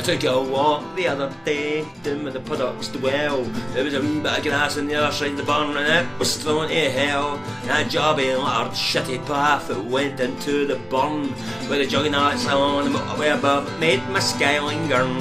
I took a walk the other day down with the paddocks to well. There was a wee bit of grass on the other side of the barn and it was thrown to hell. And a jobby large shitty path that went into the burn with the juggernauts on the motorway above made my skyline gurn.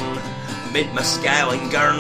Made my skyline gurn.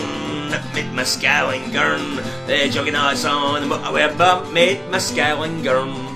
Made my skyline gurn. The juggernauts on the motorway above made my skyline gurn.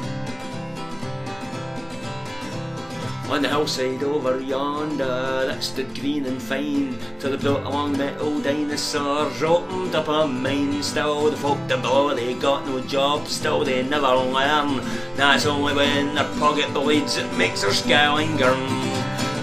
On the hillside over yonder, that stood green and fine, till they built a long metal dinosaurs, opened up a mine. Still, the folk down below, they got no job, still they never learn. That's only when their pocket bleeds, it makes their scowling gurn.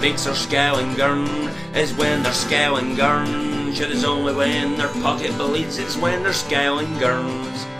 Makes their gurn, is when they're scowling gurn. Only when their pocket bleeds, it's when they're scowling gurns.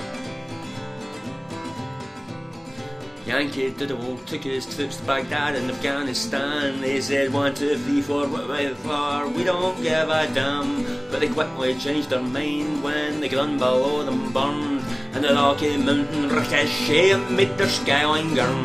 Yankee Doodle took his troops to Baghdad and Afghanistan. They said one, two, three, four, what way far? We don't give a damn. But they quickly changed their mind when the gun below them burned. And the Rocky Mountain ricochet made their scaling gurn.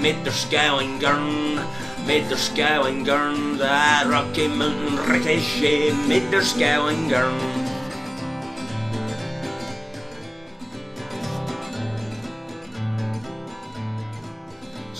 Made their scaling gurn. Made their scaling gurn. The Rocky Mountain ricochet made their scaling gurn.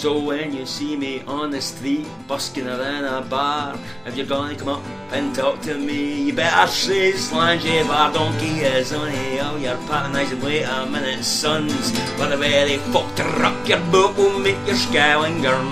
So when you see me on the street, busking around a bar, if you're gonna come up and talk to me, you better say slangy bar donkey is only oh, all your patronising wait a minute, sons. For the very fuck to rock your boat will make your scowling gurn,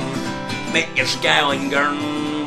make your scowling gurn,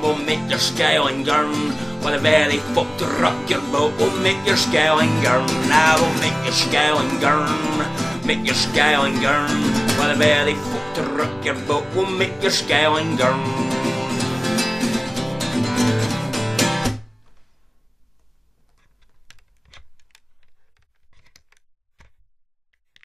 will make your scowling gurn. For the very fuck to rock your boat will make your scowling gurn, I will make your scowling gurn, make your scowling gurn. For the very fuck to rock your boat will make your scowling gurn.